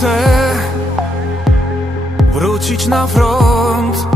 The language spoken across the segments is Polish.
chcę wrócić na front.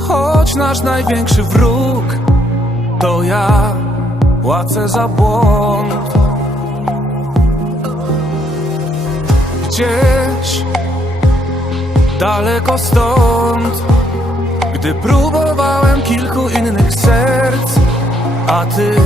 Choć nasz największy wróg to ja płacę za błąd. Gdzieś daleko stąd Gdy próbowałem kilku innych serc A ty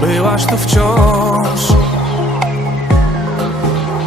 byłaś tu wciąż.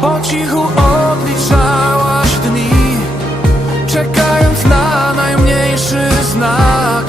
Po cichu odliczałaś dni Czekając na najmniejszy znak.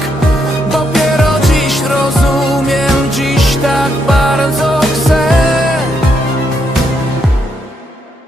Dopiero dziś rozumiem, dziś tak bardzo chcę.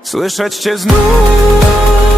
Słyszeć cię znów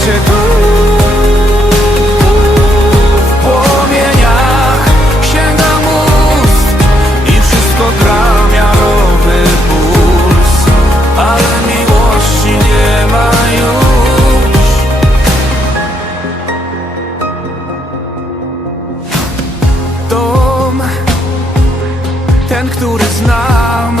Ten, który znam.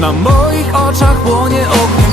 Na moich oczach płonie zmian